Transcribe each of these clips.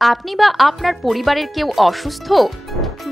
আপনি বা আপনার পরিবারের কেউ অসুস্থ?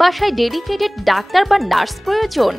বাসায় ডেডিকেটেড ডাক্তার বা নার্স প্রয়োজন?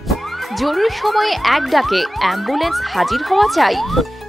জরুরি সময়ে এক ডাকে অ্যাম্বুলেন্স হাজির হওয়া চাই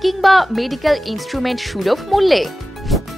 কিংবা মেডিকেল ইনস্ট্রুমেন্ট সুলভ মূল্যে?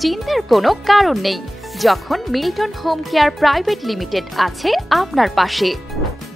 চিন্তার কোনো কারণ নেই, যখন Milton home care private limited আছে আপনার পাশে।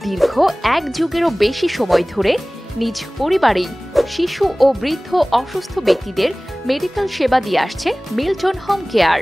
দীর্ঘ এক যুগেরও বেশি সময় ধরে নিজ পরিবারেই শিশু ও বৃদ্ধ অসুস্থ ব্যক্তিদের মেডিকেল সেবা দিয়ে আসছে মিল্টন হোম কেয়ার।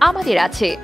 আমাদের আছে।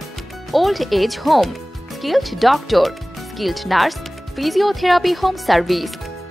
Old age home skilled doctor skilled nurse physiotherapy home service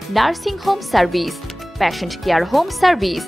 nursing home service patient care home service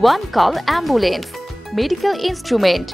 one call ambulance medical instrument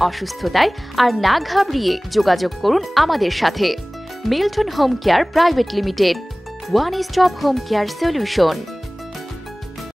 অসুস্থতায় আর না ঘাবড়িয়ে যোগাযোগ করুন আমাদের সাথে। Milton home care private limited one stop home care solution